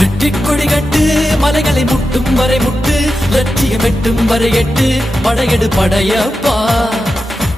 வெற்றி கொடி கட்டு மலைகளை முட்டும் வரை முட்டு லட்சியம் எட்டும் வரை எட்டு படையெடு படையப்பா.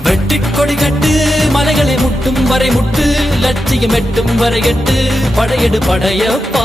வெற்றி கொடி கட்டு மலைகளை முட்டும் வரை முட்டு லட்சியம் எட்டும் வரை எட்டு படையெடு படையப்பா.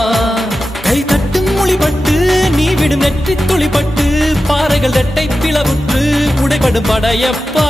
கை தட்டும் மொழிபட்டு நீ விடும் நெற்றி துளிப்பட்டு பாறைகள் ரெட்டை பிளவுற்று உடைபடும் படையப்பா.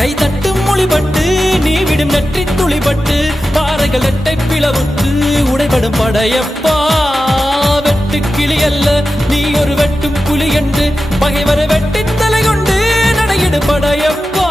கை தட்டும் மொழிபட்டு நீ விடும் நெற்றி துளிப்பட்டு பாறைகள் ரெட்டை பிளவுற்று உடைபடும் படையப்பா. அல்ல. நீ ஒரு வெட்டும் புலி என்று பகைவர வெட்டின் தலை கொண்டு நடையிடு படையப்பா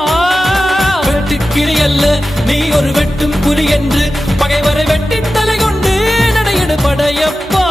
வெட்டு கிளி அல்ல. நீ ஒரு வெட்டும் புலி என்று பகைவர வெட்டின் தலை கொண்டு நடையிடு படையப்பா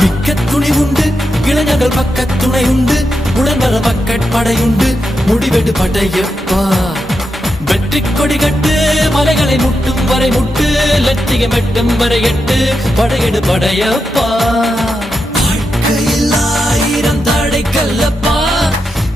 மிக்க துணி உண்டு இளைஞர்கள் பக்க துணை உண்டு உடன்வர பக்கட் படையுண்டு முடிவெடு படையப்பா வெற்றி கொடி கட்டு மலைகளை முட்டும் வரை முட்டு லட்சியம் எட்டும் வரை எட்டு படையெடு படையப்பா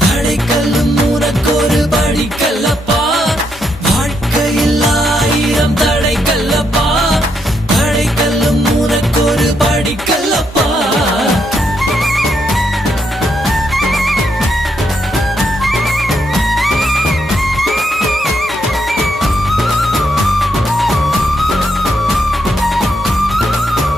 தடை கல்லப்பா தடை படிக்கல்லப்பா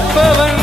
ரசிப்பவன்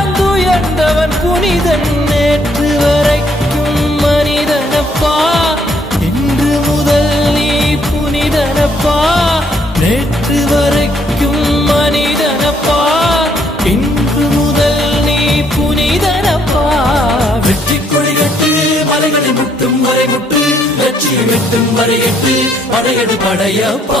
முட்டு லட்சியம் எட்டும் வரை படையடு படையெடு படையப்பா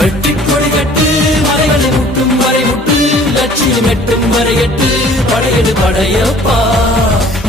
வெற்றி கொடிகட்டு மலைகளை முட்டும் வரை முட்டு லட்சியம் எட்டும் வரை படையடு படையப்பா.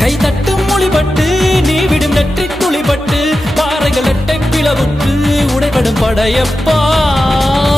கை தட்டும் மொழிபட்டு நீ விடும் நெற்றி துளிபட்டு பாறைகள் எட்டை பிளவுற்று உடைபடும் படையப்பா.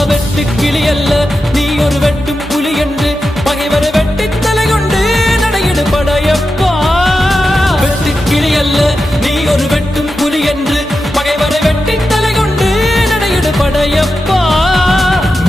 வெட்டு கிளி அல்ல நீ ஒரு வெட்டு கிளி அல்ல. நீ ஒரு வெட்டும் புலி என்று பகைவரை வெட்டி தலை கொண்டு நடையிடு படையப்பா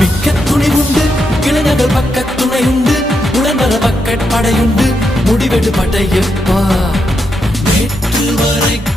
மிக்க துணி உண்டு இளைஞர்கள் பக்க துணை உண்டு உடனர பக்கட் படையுண்டு முடிவெடு படையப்பா நேற்று வரைக்கும்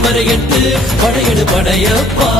வரை எட்டு படையெடு படையப்பா.